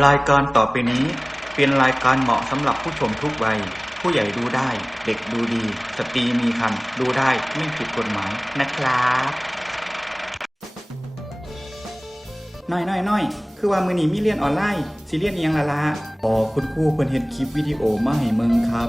รายการต่อไปนี้เป็นรายการเหมาะสำหรับผู้ชมทุกวัย ผู้ใหญ่ดูได้ เด็กดูดี สตรีมีคันดูได้ไม่ผิดกฎหมายนะครับ น้อยน้อยน้อยคือว่ามือนี้มีเรียนออนไลน์สิเรียนอีหยังละละอ๋อคุณครูเพิ่นเฮ็ดคลิปวิดีโอมาให้มึงครับ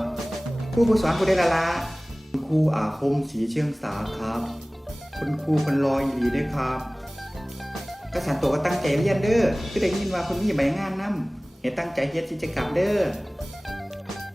ครูผู้สอนผู้ได้ละละคุณครูอาคมสีเชียงสาครับ คุณครูเพิ่นรออีหลีเด้อครับ กระสันโตก็ตั้งใจเรียนเด้อคือได้ยินว่าเพิ่นมีใบงานนำให้ตั้งใจเฮ็ดกิจกรรมเด้อ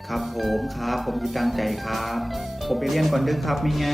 ครับผมครับ ผมสิตั้งใจครับ ผมไปเรียนก่อนเด้อครับมีไง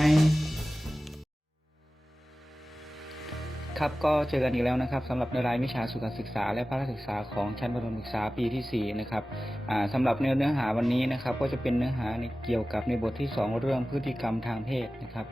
ครับก็เจอกันอีกแล้วนะครับสำหรับในรายวิชาสุขศึกษา และพระศึกษาของชั้นประถมศึกษาปีที่4นะครับอ่าสำหรับเนื้อเนื้อหาวันนี้นะครับ ก็จะเป็นเนื้อหาในเกี่ยวกับในบทที่ 2 เรื่องพฤติกรรมทางเพศนะครับ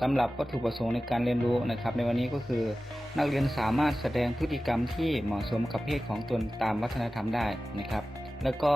สำหรับวัตถุประสงค์ในการเรียนรู้นะครับ ในวันนี้ก็คือ นักเรียนสามารถแสดงพฤติกรรมที่เหมาะสมกับเพศของตนตามวัฒนธรรมได้นะครับ แล้วก็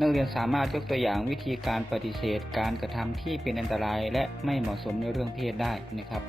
นักเรียนสามารถยกตัวอย่างวิธีการปฏิเสธ การกระทำที่เป็นอันตราย และไม่เหมาะสมในเรื่องเพศได้นะครับ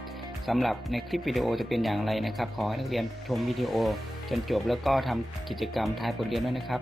สำหรับในคลิปวิดีโอจะเป็นอย่างไรนะครับ ขอให้นักเรียนชมวิดีโอจนจบแล้วก็ทำกิจกรรมท้ายบทเรียนด้วยนะครับ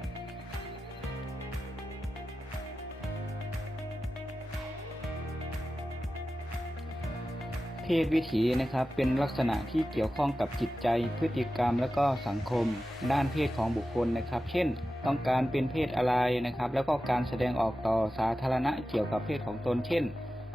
เพศวิถีนะครับ เป็นลักษณะที่เกี่ยวข้องกับจิตใจ พฤติกรรมและก็สังคม ด้านเพศของบุคคลนะครับ เช่น ต้องการเป็นเพศอะไรนะครับ แล้วก็การแสดงออกต่อสาธารณะเกี่ยวกับเพศของตน เช่น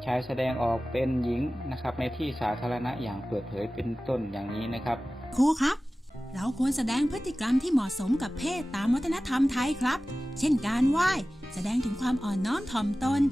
ชายแสดงออกเป็นหญิงนะครับ ในที่สาธารณะอย่างเปิดเผยเป็นต้นอย่างนี้นะครับ ครูครับ เราควรแสดงพฤติกรรมที่เหมาะสมกับเพศตามวัฒนธรรมไทยครับ เช่นการไหว้แสดงถึงความอ่อนน้อมถ่อมตน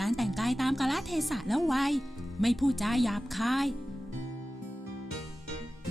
การแต่งกายตามกาลเทศะและวัย ไม่พูดจาหยาบคาย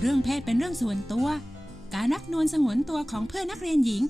เรื่องเพศเป็นเรื่องส่วนตัว การรักนวลสงวนตัวของเพื่อนนักเรียนหญิง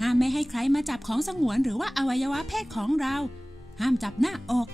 ห้ามไม่ให้ใครมาจับของสงวนหรือว่าอวัยวะเพศของเรา ห้ามจับหน้าอก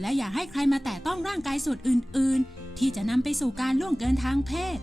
และอย่าให้ใครมาแตะต้องร่างกายส่วนอื่น ๆ ที่จะนำไปสู่การล่วงเกินทางเพศ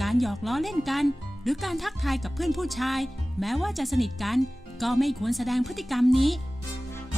การหยอกล้อเล่นกัน หรือการทักทายกับเพื่อนผู้ชาย แม้ว่าจะสนิทกัน ก็ไม่ควรแสดงพฤติกรรมนี้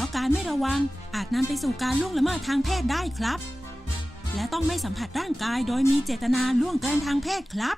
ราะการไม่ระวังอาจนำไปสู่การล่วงละเมิดทางเพศได้ครับ และต้องไม่สัมผัสร่างกายโดยมีเจตนาล่วงเกินทางเพศครับ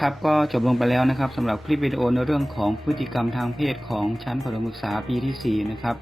ครับก็จบลงไปแล้วนะครับสำหรับคลิปวิดีโอในเรื่องของพฤติกรรมทางเพศของชั้นประถมศึกษาปีที่ 4 นะครับ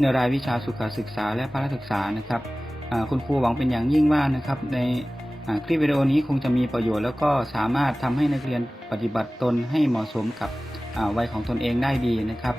ในรายวิชาสุขศึกษาและพละศึกษานะครับคุณครูหวังเป็นอย่างยิ่งว่านะครับในคลิปวิดีโอนี้คงจะมีประโยชน์แล้วก็สามารถทำให้นักเรียนปฏิบัติตนให้เหมาะสมกับวัยของตนเองได้ดีนะครับ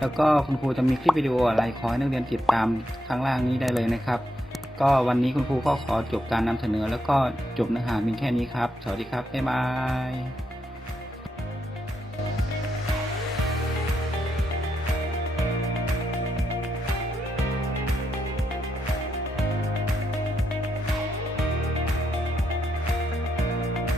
แล้วก็คุณครูจะมีคลิปวิดีโออะไรขอให้นักเรียนติดตามข้างล่างนี้ได้เลยนะครับ ก็วันนี้คุณครูก็ขอจบการนำเสนอ แล้วก็จบเนื้อหาเพียงแค่นี้ครับ สวัสดีครับ บ๊ายบาย